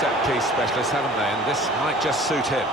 set-piece specialists, haven't they? And this might just suit him.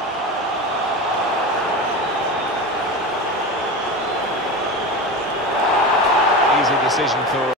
Easy decision for